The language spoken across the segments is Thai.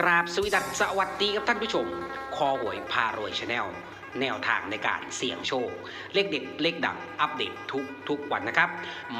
กราบสวสดัสสวัสดีครับท่านผู้ชม คอหวยพารวยชาแนลแนวทางในการเสี่ยงโชค เลขเด็ดเลขดังอัปเดตทุกทุกวันนะครับ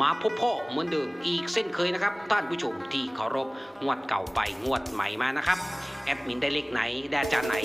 มาพบพ่อเหมือนเดิมอีกเส้นเคยนะครับ ท่านผู้ชมที่เคารพงวดเก่าไปงวดใหม่มานะครับ แอดมินได้เลขไหน ได้อาจารย์ไหน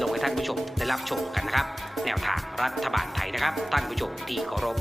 ลงให้ท่านผู้ชมได้รับชมกันนะครับ แนวทางรัฐบาลไทยนะครับ ท่านผู้ชมที่เคารพ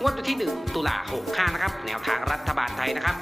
งวดวันที่ 1 ตุลา65นะครับ แนวทางรัฐบาลไทยนะครับ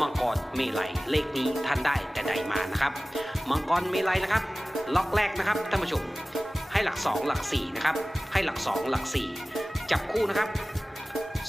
มังกรเมลัยเลขนี้ท่านได้แต่ใดมานะครับมังกรเมลัยนะครับล็อกแรกนะครับท่านผู้ชมให้หลัก 2 หลัก4นะครับให้หลัก 2 หลัก 4 จับคู่นะครับ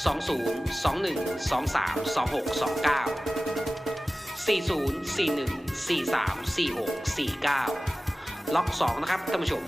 20 21 23 26 29 40 41 43 46 49 ล็อก 2 นะครับท่านผู้ชม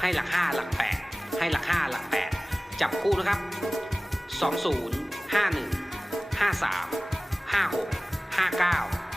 ให้หลัก 5 หลัก 8 ให้หลัก 5 หลัก 8 จับคู่นะครับ 20 51 53 56 59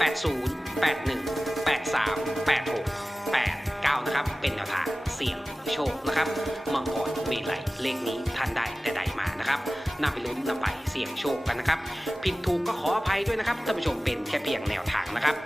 80 81 83 86 89 นะครับ เป็นแนวทางเสี่ยงโชคนะครับ มังกรเมลัยเลขนี้ท่านได้แต่ใดมานะครับนำไปลุ้นนำไปเสี่ยงโชคกันนะครับ ผิดถูกก็ขออภัยด้วยนะครับท่านผู้ชมเป็นแค่เพียงแนวทางนะครับ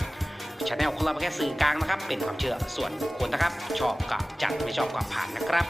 ชาแนลของเราเป็นแค่สื่อกลางนะครับ เป็นความเชื่อส่วนบุคคลนะครับ ชอบกับจัดไม่ชอบกับผ่านนะครับ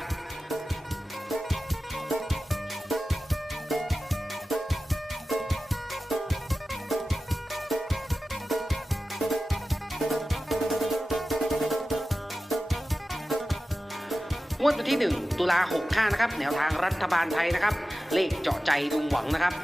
วดวันที่ 1 ตุลา65นะครับแนวทางรัฐบาลไทยนะครับ เลขเจาะใจลุงหวังนะครับ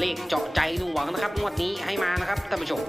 เลขเจาะใจลุงหวังนะครับงวดนี้ให้มานะครับท่านผู้ชม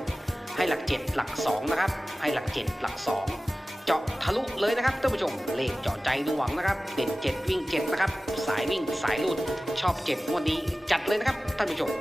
ให้หลัก 7 หลัก 2 นะครับ ให้หลัก 7 หลัก 2 เจาะทะลุเลยนะครับท่านผู้ชม เลขเจาะใจลุงหวังนะครับ เด่น 7 วิ่ง 7 นะครับ สายวิ่งสายลูดชอบ 7 งวดนี้ จัดเลยนะครับท่านผู้ชม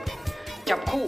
จับคู่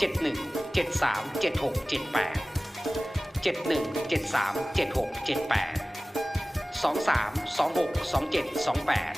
71 73 76 78 71 73 76 78 สองสามสองหกสองเจ็ดสองแปด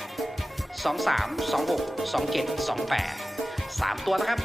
สองสามสองหกสองเจ็ดสองแปดสามตัวนะครับ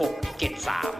หกเจ็ดสาม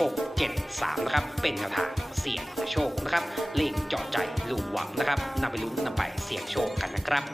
หกเจ็ดสามนะครับ เป็นแนวทางเสี่ยงโชคนะครับเลขจาะใจลุงหวังนะครับนำไปลุ้นนำไปเสี่ยงโชคกันนะครับ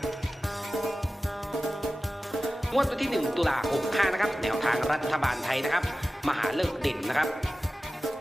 งวดวันที่ 1 ตุลา65นะครับ แนวทางรัฐบาลไทยนะครับ มหาเลิกเด่นนะครับ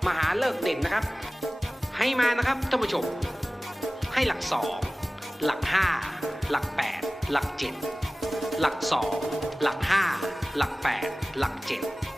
มหาเลิกเด่นนะครับ ให้มานะครับท่านผู้ชมให้หลัก2 หลัก 5 หลัก 8 หลัก 7 หลัก 2 หลัก 5 หลัก 8 หลัก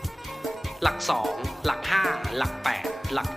7 หลัก 2 หลัก 5 หลัก 8 หลัก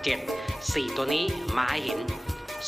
7 4 ตัวนี้มาให้เห็น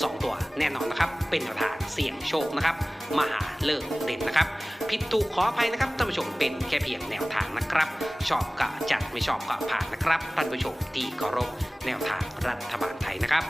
2 ตัวแน่นอนนะครับ เป็นแนวทางเสี่ยงโชคนะครับ มหาเลิกเด่นนะครับ ผิดถูกขออภัยนะครับท่านผู้ชมเป็นแค่เพียงแนวทางนะครับ ชอบกะจัดไม่ชอบกะผ่านนะครับท่านผู้ชมที่เคารพแนวทางรัฐบาลไทยนะครับ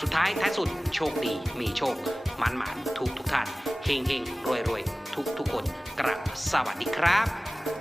สุดท้ายท้ายสุดโชคดีมีโชคมันหมานทุกทุกท่านเฮงเฮงรวยรวยทุกทุกคนกราบสวัสดีครับ